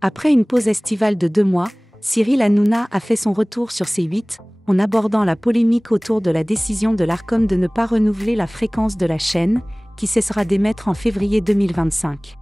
Après une pause estivale de deux mois, Cyril Hanouna a fait son retour sur C8, en abordant la polémique autour de la décision de l'ARCOM de ne pas renouveler la fréquence de la chaîne, qui cessera d'émettre en février 2025.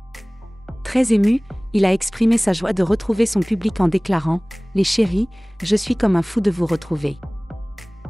Très ému, il a exprimé sa joie de retrouver son public en déclarant ⁇ Les chéris, je suis comme un fou de vous retrouver.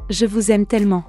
Je vous aime tellement.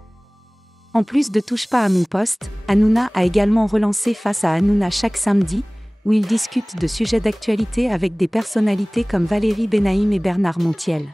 En plus de Touche pas à mon poste, Hanouna a également relancé face à Hanouna chaque samedi, où il discute de sujets d'actualité avec des personnalités comme Valérie Benaïm et Bernard Montiel.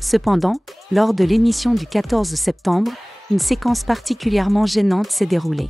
Cependant, lors de l'émission du 14 septembre, une séquence particulièrement gênante s'est déroulée.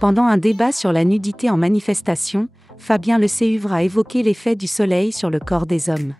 Pendant un débat sur la nudité en manifestation, Fabien Le Séuvre a évoqué l'effet du soleil sur le corps des hommes.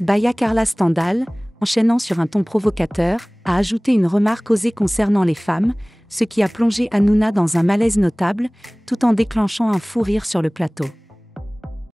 Baya Carla Stendhal, enchaînant sur un ton provocateur, a ajouté une remarque osée concernant les femmes, ce qui a plongé Hanouna dans un malaise notable, tout en déclenchant un fou rire sur le plateau.